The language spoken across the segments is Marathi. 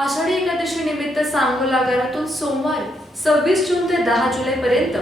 आषाढी एकादशी निमित्त सांगोला आगारातून सोमवार सव्वीस जून ते दहा जुलै पर्यंत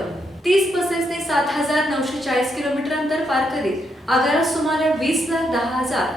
तीस बसेसने सात हजार नऊशे चाळीस किलोमीटर अंतर पार करीत आगारात सुमारे वीस लाख दहा हजार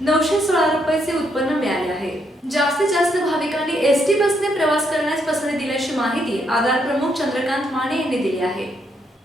नऊशे सोळा रुपयाचे उत्पन्न मिळाले आहे. जास्तीत जास्त भाविकांनी एस टी बसने प्रवास करण्यास पसंती दिल्याची माहिती आगार प्रमुख चंद्रकांत माने यांनी दिली आहे.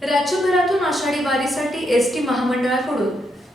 राज्यभरातून आषाढी वारीसाठी एस टी महामंडळाकडून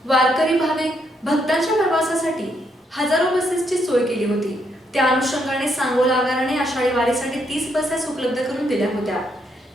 वारकरी भाविक भक्तांच्या प्रवासासाठी हजारो बसेसची सोय केली होती. त्या अनुषंगाने सांगोला आगाराने आषाढी वारीसाठी तीस बसेस उपलब्ध करून दिल्या होत्या.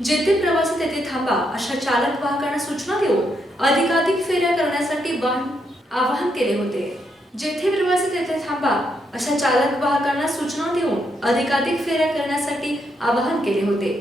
जेथे प्रवासी तेथे थांबा अशा चालक वाहकांना सूचना देऊन अधिकाधिक फेऱ्या करण्यासाठी वाहन आवाहन केले होते. जेथे प्रवासी तेथे थांबा अशा चालक वाहकांना सूचना देऊन अधिकाधिक फेऱ्या करण्यासाठी आवाहन केले होते.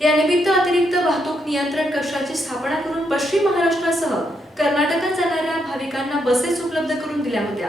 या निमित्त अतिरिक्त वाहतूक नियंत्रण कक्षाची स्थापना करून पश्चिम महाराष्ट्रासह कर्नाटकात जाणाऱ्या भाविकांना बसेस उपलब्ध करून दिल्या होत्या.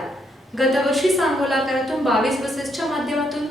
गतवर्षी सांगोला आकारातून बावीस बसेसच्या माध्यमातून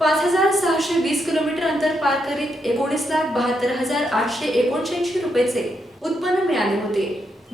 पाच हजार सहाशे वीस किलोमीटर अंतर पार करीत एकोणीस लाख बहात्तर हजार आठशे एकोणऐंशी रुपयाचे उत्पन्न मिळाले होते.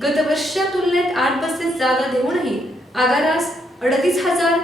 गतवर्षीच्या तुलनेत आठ बसेस जागा देऊनही आगारास अडतीस हजार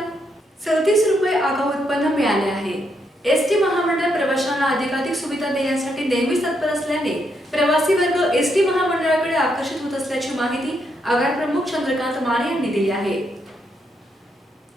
सदतीस रुपये आगाऊ उत्पन्न मिळाले आहे. एस टी महामंडळ प्रवाशांना अधिकाधिक सुविधा देण्यासाठी नेहमी तत्पर असल्याने प्रवासी वर्ग एस टी महामंडळाकडे आकर्षित होत असल्याची माहिती आगार प्रमुख चंद्रकांत माने यांनी दिली आहे.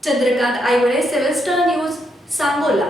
Chandrakant Aiwale seven star news Sangola.